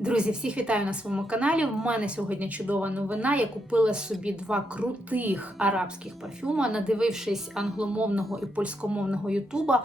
Друзі, всіх вітаю на своєму каналі. В мене сьогодні чудова новина. Я купила собі два крутих арабських парфюма, надивившись англомовного і польськомовного ютуба.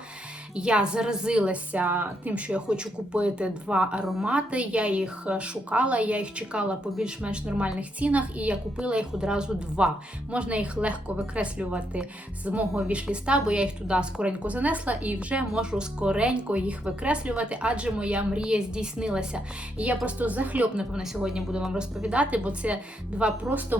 Я заразилася тим, що я хочу купити два аромати. Я їх шукала, я їх чекала по більш-менш нормальних цінах, і я купила їх одразу два. Можна їх легко викреслювати з мого вішліста, бо я їх туди скоренько занесла і вже можу скоренько їх викреслювати, адже моя мрія здійснилася. І я просто захльоп, напевно, сьогодні буду вам розповідати, бо це два просто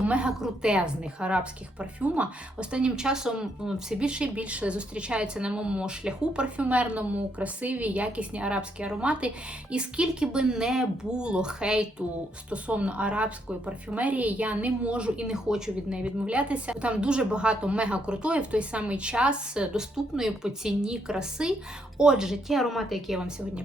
мегакрутезних арабських парфюма. Останнім часом все більше і більше зустрічаються на моєму шляху парфюмерному, красиві, якісні арабські аромати. І скільки би не було хейту стосовно арабської парфюмерії, я не можу і не хочу від неї відмовлятися. Там дуже багато мега крутої в той самий час е, доступної по ціні краси. Отже, ті аромати, які я вам сьогодні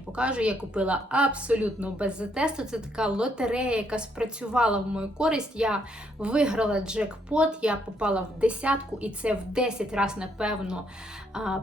покажу, я купила абсолютно без затесту. Це така лотерея, яка спрацювала в мою користь. Я виграла джекпот, я попала в десятку, і це в 10 разів, напевно,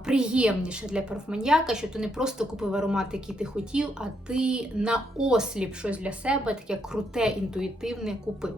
приємніше для парфманьяка, що ти не просто купив аромат, який ти хотів, а ти на осліп щось для себе, таке круте, інтуїтивне купив.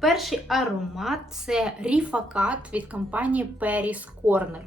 Перший аромат це Ріфакат від компанії Paris Corner.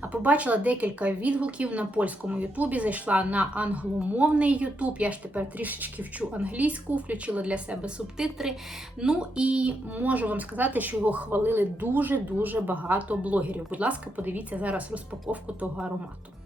А побачила декілька відгуків на польському Ютубі. Зайшла на англомовний Ютуб. Я ж тепер трішечки вчу англійську, включила для себе субтитри. Ну і можу вам сказати, що його хвалили дуже дуже багато блогерів. Будь ласка, подивіться зараз розпаковку того аромату.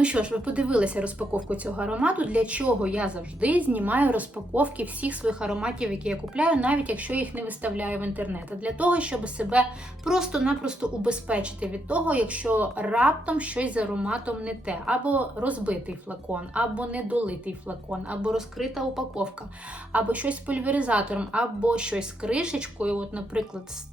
Ну що ж, ви подивилися розпаковку цього аромату, для чого я завжди знімаю розпаковки всіх своїх ароматів, які я купляю, навіть якщо їх не виставляю в інтернет. А для того, щоб себе просто-напросто убезпечити від того, якщо раптом щось з ароматом не те, або розбитий флакон, або недолитий флакон, або розкрита упаковка, або щось з пульверизатором, або щось з кришечкою. От, наприклад, з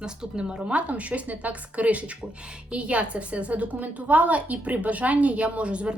наступним ароматом щось не так з кришечкою. І я це все задокументувала, і при бажанні я можу звернутися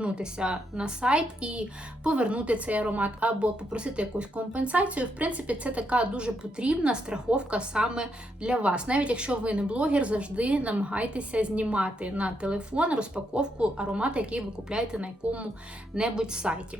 на сайт і повернути цей аромат, або попросити якусь компенсацію. В принципі, це така дуже потрібна страховка саме для вас. Навіть якщо ви не блогер, завжди намагайтеся знімати на телефон розпаковку аромата, який ви купляєте на якому-небудь сайті.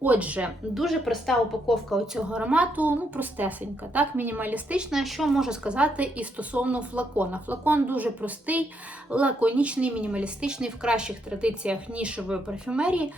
Отже, дуже проста упаковка цього аромату, ну простесенька, так, мінімалістична. Що можу сказати і стосовно флакона. Флакон дуже простий, лаконічний, мінімалістичний в кращих традиціях нішевої парфюмерії.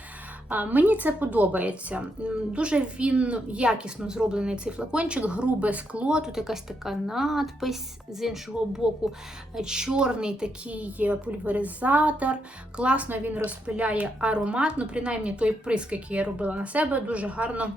Мені це подобається. Дуже він якісно зроблений цей флакончик, грубе скло, тут якась така надпись з іншого боку, е, чорний такий пульверизатор. Класно він розпиляє аромат. Ну, принаймні той приск, який я робила на себе, дуже гарно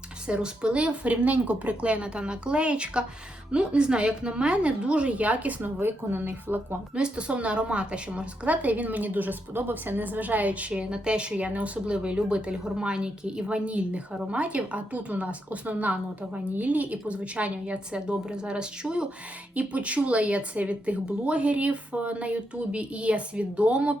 все розпилив, рівненько приклеєна та наклеєчка. Ну, не знаю, як на мене, дуже якісно виконаний флакон. Ну і стосовно аромата, що можу сказати, він мені дуже сподобався, незважаючи на те, що я не особливий любитель гурманіки і ванільних ароматів. А тут у нас основна нота ванілі, і по звучанню я це добре зараз чую. І почула я це від тих блогерів е, на Ютубі, і я свідомо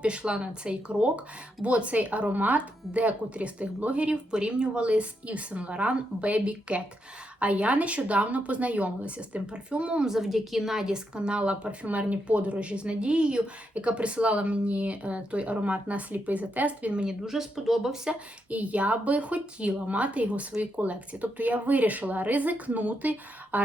пішла на цей крок, бо цей аромат декотрі з тих блогерів порівнювали з Yves Saint Laurent Baby Cat. А я нещодавно познайомилася з тим парфюмом завдяки Наді з канала Парфюмерні подорожі з Надією, яка присилала мені е, той аромат на сліпий затест. Він мені дуже сподобався, і я би хотіла мати його в своїй колекції. Тобто я вирішила ризикнути, а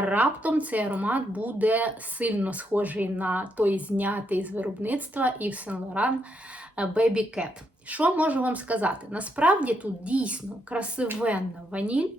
раптом цей аромат буде сильно схожий на той знятий з виробництва Saint Laurent е, Baby Cat. Що можу вам сказати? Насправді тут дійсно красивенна ваніль,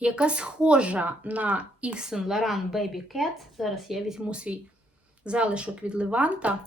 яка схожа на Yves Saint Laurent Baby Cat. Зараз я візьму свій залишок від Леванта.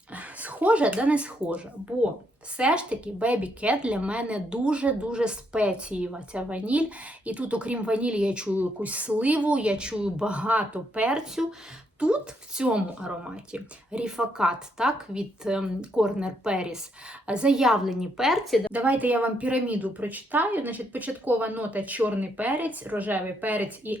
Схожа, да не схожа, бо все ж таки Baby Cat для мене дуже-дуже спецієва ця ваніль. І тут, окрім ванілі, я чую якусь сливу, я чую багато перцю. Тут в цьому ароматі ріфакат, так, від ем, Corner Paris, заявлені перці. Давайте я вам піраміду прочитаю. Значить, Початкова нота чорний перець, рожевий перець і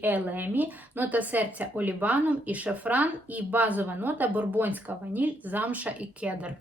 елемі, нота серця оліваном і шафран, і базова нота борбонська ваніль, замша і кедр.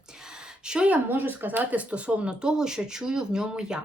Що я можу сказати стосовно того, що чую в ньому я?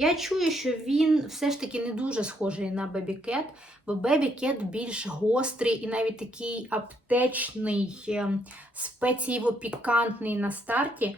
Я чую, що він все ж таки не дуже схожий на Бебі Кет, бо Бебі Кет більш гострий і навіть такий аптечний, е, спецієво-пікантний на старті.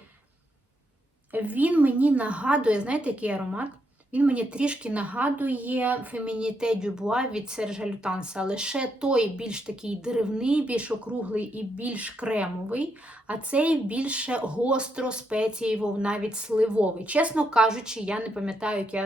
Він мені нагадує, знаєте, який аромат? Він мені трішки нагадує Фемініте Дюбуа від Сержа Лютанса, лише той більш такий деревний, більш округлий і більш кремовий, а цей більше гостро спецієво, навіть сливовий. Чесно кажучи, я не пам'ятаю, які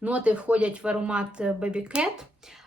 ноти входять в аромат Baby Cat,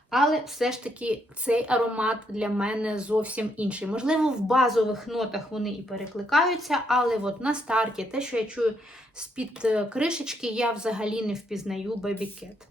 але все ж таки цей аромат для мене зовсім інший. Можливо, в базових нотах вони і перекликаються, але от на старті, те, що я чую з-під кришечки, я взагалі не впізнаю Baby Cat.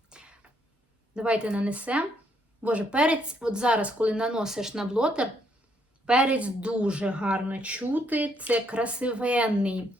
Давайте нанесемо. Боже, перець, от зараз, коли наносиш на блотер, перець дуже гарно чути. Це красивенний.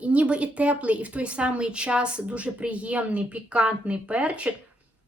І ніби і теплий, і в той самий час дуже приємний, пікантний перчик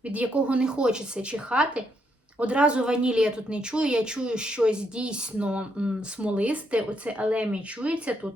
від якого не хочеться чихати. Одразу ванілі я тут не чую, я чую щось дійсно смолисте. Оце елемі чується тут.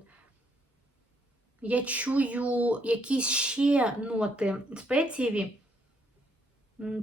Я чую якісь ще ноти спецієві.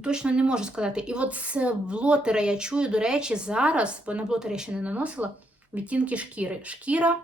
Точно не можу сказати. І от з блотера я чую, до речі, зараз, бо на блотер я ще не наносила, відтінки шкіри. Шкіра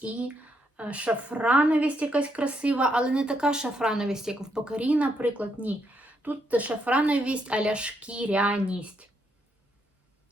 і е, шафрановість якась красива, але не така шафрановість, як в Бакарі, наприклад, ні. Тут шафрановість аля шкіряність.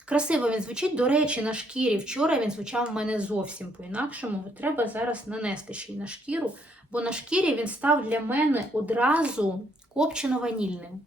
Красиво він звучить, до речі, на шкірі. Вчора він звучав в мене зовсім по-інакшому. Треба зараз нанести ще й на шкіру, бо на шкірі він став для мене одразу копчено-ванільним.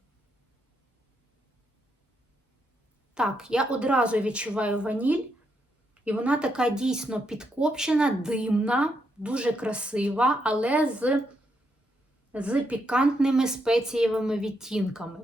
Так, я одразу відчуваю ваніль, і вона така дійсно підкопчена, димна, дуже красива, але з з пікантними спецієвими відтінками.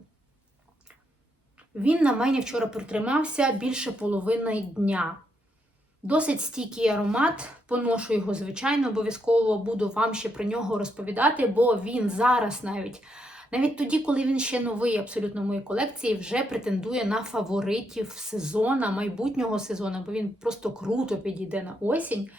Він на мені вчора протримався більше половини дня. Досить стійкий аромат, поношу його, звичайно, обов'язково буду вам ще про нього розповідати, бо він зараз навіть, навіть тоді, коли він ще новий, абсолютно в моїй колекції, вже претендує на фаворитів сезону, майбутнього сезону, бо він просто круто підійде на осінь.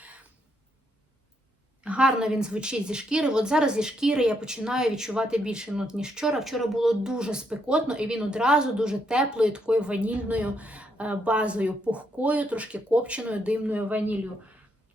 Гарно він звучить зі шкіри. От зараз зі шкіри я починаю відчувати більше нот, ніж вчора. Вчора було дуже спекотно, і він одразу дуже теплою, такою ванільною е, базою, пухкою, трошки копченою, димною ваніллю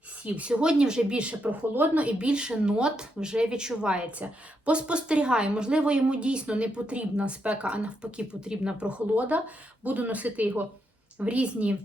сів. Сьогодні вже більше прохолодно і більше нот вже відчувається. Поспостерігаю, можливо, йому дійсно не потрібна спека, а навпаки, потрібна прохолода. Буду носити його в різні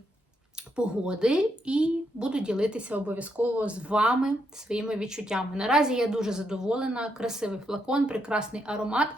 погоди і буду ділитися обов'язково з вами своїми відчуттями. Наразі я дуже задоволена, красивий флакон, прекрасний аромат.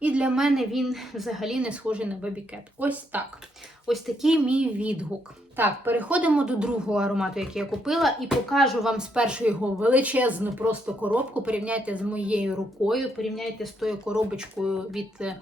І для мене він взагалі не схожий на Cat. Ось так. Ось такий мій відгук. Так, переходимо до другого аромату, який я купила, і покажу вам спершу його величезну просто коробку. Порівняйте з моєю рукою, порівняйте з тою коробочкою від е,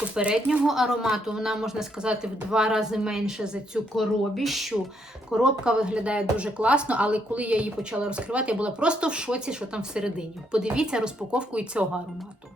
попереднього аромату. Вона, можна сказати, в два рази менше за цю коробіщу. Коробка виглядає дуже класно, але коли я її почала розкривати, я була просто в шоці, що там всередині. Подивіться розпаковку і цього аромату.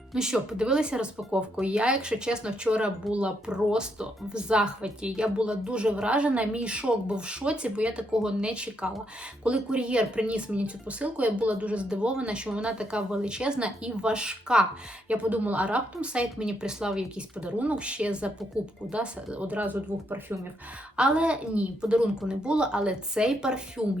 Ну що, подивилися розпаковку? Я, якщо чесно, вчора була просто в захваті. Я була дуже вражена. Мій шок був в шоці, бо я такого не чекала. Коли кур'єр приніс мені цю посилку, я була дуже здивована, що вона така величезна і важка. Я подумала, а раптом сайт мені прислав якийсь подарунок ще за покупку, да, одразу двох парфюмів. Але ні, подарунку не було. Але цей парфюм,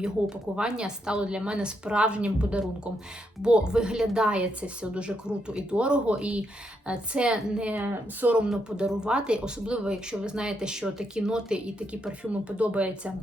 його упакування стало для мене справжнім подарунком, бо виглядає це все дуже круто і дорого, і е, це не соромно подарувати, особливо якщо ви знаєте, що такі ноти і такі парфюми подобаються.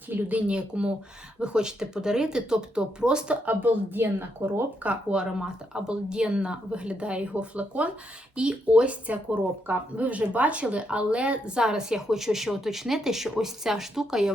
Тій людині, якому ви хочете подарити, тобто просто обалденна коробка у аромату, обалденно виглядає його флакон. І ось ця коробка. Ви вже бачили, але зараз я хочу ще уточнити, що ось ця штука є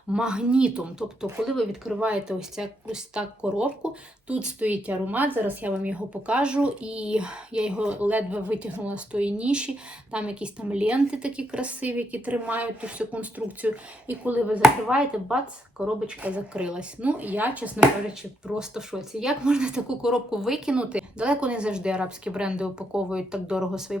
магнітом. Тобто, коли ви відкриваєте ось ця ось так коробку, тут стоїть аромат, зараз я вам його покажу, і я його ледве витягнула з тої ніші. Там якісь там ленти такі красиві, які тримають ту всю конструкцію. І коли ви закриваєте, бац, коробочка закрилась. Ну, я, чесно кажучи, просто в шоці. Як можна таку коробку викинути? Далеко не завжди арабські бренди упаковують так дорого свої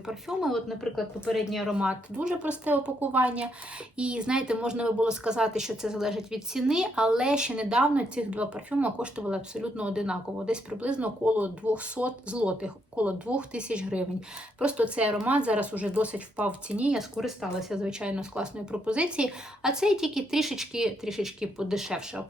парфюми. От, наприклад, попередній аромат дуже просте упакування. І знаєте, можна би було сказати, що це залежить від ціни, але ще недавно цих два парфюми коштували абсолютно одинаково, десь приблизно около 200 злотих, около 2000 гривень. Просто цей аромат зараз уже досить впав в ціні. Я скористалася, звичайно, з класної пропозиції, а цей тільки трішечки трішечки подешевшав.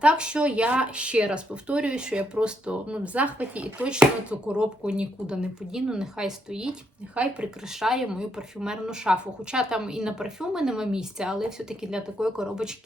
Так що я ще раз повторюю, що я просто ну, в захваті і точно цю коробку нікуди не подіну, нехай стоїть, нехай прикрашає мою парфюмерну шафу. Хоча там і на парфюми нема місця, але все-таки для такої коробочки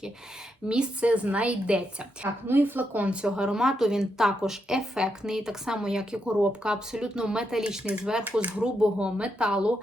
місце знайдеться. Так, ну і флакон цього аромату він також ефектний, так само, як і коробка, абсолютно металічний зверху, з грубого металу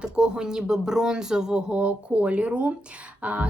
такого ніби бронзового кольору,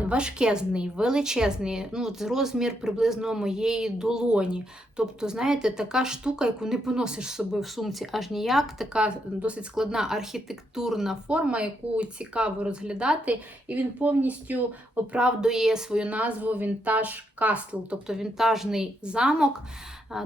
важкезний, величезний, ну, з розмір приблизно моєї долоні. Тобто, знаєте, така штука, яку не поносиш з собою в сумці, аж ніяк, така досить складна архітектурна форма, яку цікаво розглядати, і він повністю оправдує свою назву Вінтаж Кастл, тобто вінтажний замок.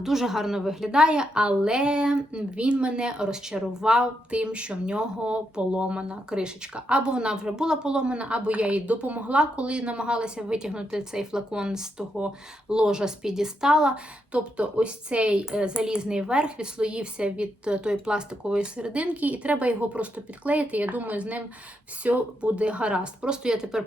Дуже гарно виглядає, але він мене розчарував тим, що в нього поломана кришечка. Або вона вже була поломана, або я їй допомогла, коли намагалася витягнути цей флакон з того ложа з підістала. Тобто, ось цей е, залізний верх відслоївся від е, тої пластикової серединки, і треба його просто підклеїти. Я думаю, з ним все буде гаразд. Просто я тепер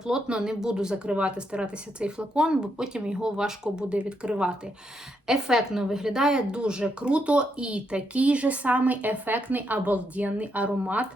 плотно не буду закривати, старатися цей флакон, бо потім його важко буде відкривати. Ефектно виглядає дуже круто і такий же самий ефектний обалденний аромат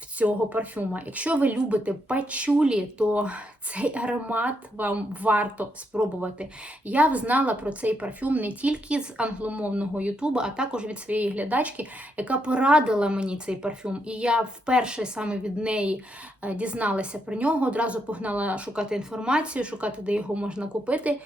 в цього парфюма. Якщо ви любите пачулі, то цей аромат вам варто спробувати. Я взнала про цей парфюм не тільки з англомовного Ютуба, а також від своєї глядачки, яка порадила мені цей парфюм. І я вперше саме від неї е, дізналася про нього, одразу погнала шукати інформацію, шукати, де його можна купити.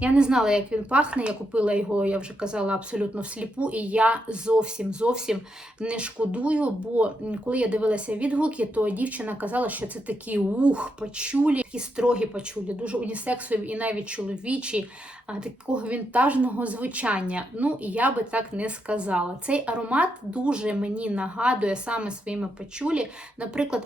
Я не знала, як він пахне. Я купила його, я вже казала, абсолютно всліпу, і я зовсім зовсім не шкодую, бо коли я дивилася відгуки, то дівчина казала, що це такі ух, пачулі, такі строгі пачулі, дуже унісексові і навіть чоловічі такого вінтажного звучання. Ну, я би так не сказала. Цей аромат дуже мені нагадує саме своїми пачулі. Наприклад,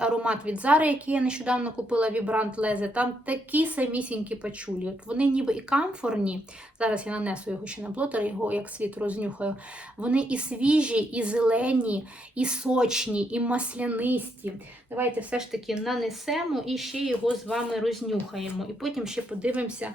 аромат від Зари, який я нещодавно купила Вібрант Лезе, там такі самісінькі пачулі. От Вони ніби і камфорні. Зараз я нанесу його ще на блотер, його як слід рознюхаю. Вони і свіжі, і зелені, і сочні, і маслянисті. Давайте все ж таки нанесемо і ще його з вами рознюхаємо. І потім ще подивимося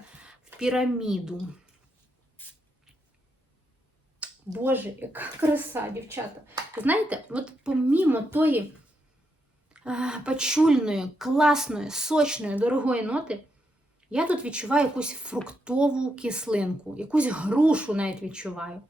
піраміду. Боже, яка краса, дівчата. Знаєте, от помімо тої а, пачульної, класної, сочної, дорогої ноти, я тут відчуваю якусь фруктову кислинку, якусь грушу навіть відчуваю.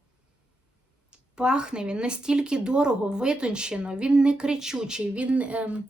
Пахне він настільки дорого, витончено, він не кричучий, він. Ем,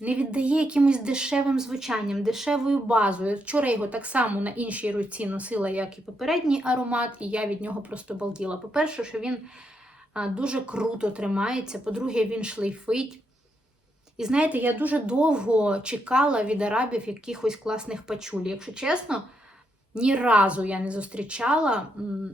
не віддає якимось дешевим звучанням, дешевою базою. Вчора його так само на іншій руці носила, як і попередній аромат, і я від нього просто балділа. По-перше, що він дуже круто тримається, по-друге, він шлейфить. І знаєте, я дуже довго чекала від арабів якихось класних пачулі. Якщо чесно, ні разу я не зустрічала,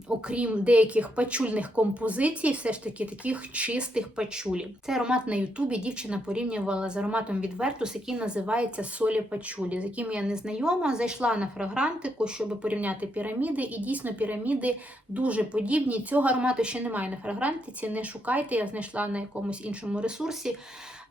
окрім деяких пачульних композицій, все ж таки таких чистих пачулів. Цей аромат на Ютубі дівчина порівнювала з ароматом від Vertus, який називається Солі Пачулі, з яким я не знайома. Зайшла на фрагрантику, щоб порівняти піраміди, і дійсно піраміди дуже подібні. Цього аромату ще немає на фрагрантиці, не шукайте, я знайшла на якомусь іншому ресурсі.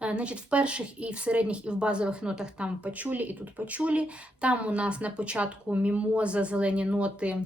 Е, Значить, в перших і в середніх, і в базових нотах там пачулі, і тут пачулі. Там у нас на початку мімоза, зелені ноти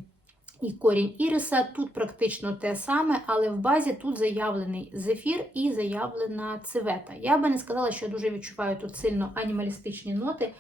і корінь іриса. Тут практично те саме, але в базі тут заявлений зефір і заявлена цивета. Я би не сказала, що я дуже відчуваю тут сильно анімалістичні ноти.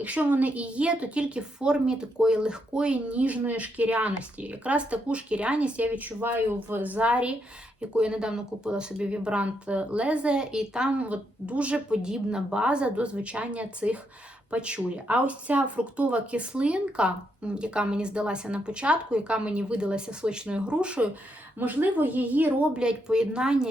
Якщо вони і є, то тільки в формі такої легкої ніжної шкіряності. Якраз таку шкіряність я відчуваю в зарі, яку я недавно купила собі вібрант Лезе, і там от дуже подібна база до звучання цих пачулі. А ось ця фруктова кислинка, яка мені здалася на початку, яка мені видалася сочною грушею, можливо, її роблять поєднання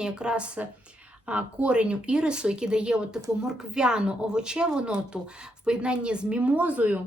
якраз кореню ірису, який дає от таку морквяну овочеву ноту в поєднанні з мімозою.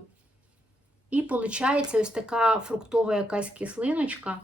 І виходить ось така фруктова якась кислиночка.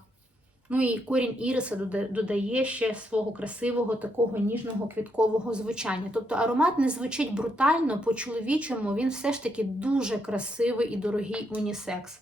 Ну і корінь іриса додає ще свого красивого такого ніжного квіткового звучання. Тобто аромат не звучить брутально, по-чоловічому він все ж таки дуже красивий і дорогий унісекс.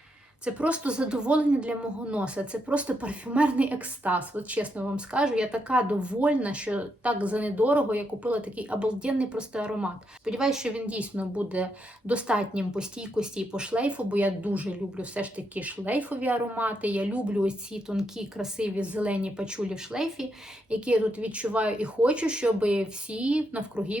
Це просто задоволення для мого носа, це просто парфюмерний екстаз. От чесно вам скажу, я така довольна, що так за недорого я купила такий обалденний просто аромат. Сподіваюсь, що він дійсно буде достатнім по стійкості і по шлейфу, бо я дуже люблю все ж таки шлейфові аромати. Я люблю ці тонкі, красиві зелені пачулі в шлейфі, які я тут відчуваю, і хочу, щоб всі навкруги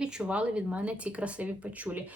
відчували від мене ці красиві пачулі.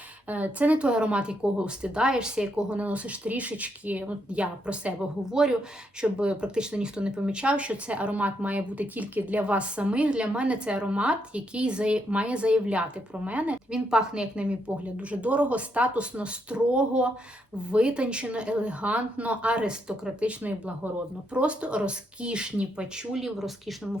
Е, Це не той аромат, якого встидаєшся, якого наносиш трішечки. От я про себе говорю, щоб практично ніхто не помічав, що це аромат має бути тільки для вас самих. Для мене це аромат, який має заявляти про мене. Він пахне, як на мій погляд, дуже дорого, статусно, строго, витончено, елегантно, аристократично і благородно. Просто розкішні пачулі в розкішному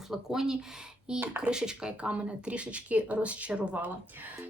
флаконі. І кришечка, яка мене трішечки розчарувала.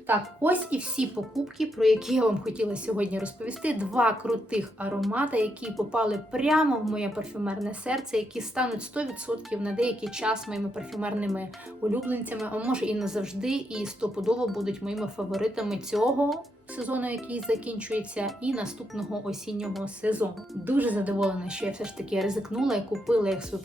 Так, ось і всі покупки, про які я вам хотіла сьогодні розповісти. Два крутих аромати, які попали прямо в моє парфюмерне серце, які стануть 100% на деякий час моїми парфюмерними улюбленцями, а може і назавжди, і стопудово будуть моїми фаворитами цього. Сезону, який закінчується, і наступного осіннього сезону. Дуже задоволена, що я все ж таки ризикнула і купила їх свою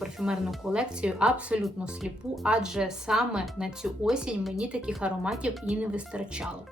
парфюмерну колекцію абсолютно сліпу, адже саме на цю осінь мені таких ароматів і не вистачало.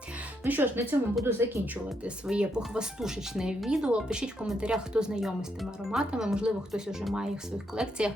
Ну що ж, на цьому буду закінчувати своє похвастушечне відео. Пишіть в коментарях, хто знайомий з тими ароматами, можливо, хтось уже має їх в своїх колекціях.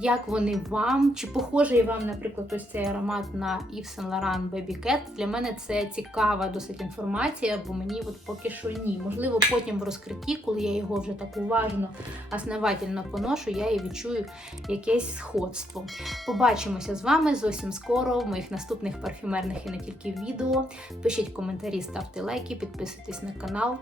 Як вони вам? Чи похожий вам, наприклад, ось цей аромат на Yves Saint Laurent Baby Cat? Для мене це цікава досить інформація, бо мені от поки що ні. Можливо, потім в розкритті, коли я його вже так уважно, основательно поношу, я і відчую якесь сходство. Побачимося з вами зовсім скоро в моїх наступних парфюмерних і не тільки відео. Пишіть коментарі, ставте лайки, підписуйтесь на канал.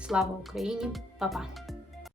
Слава Україні! Па-па!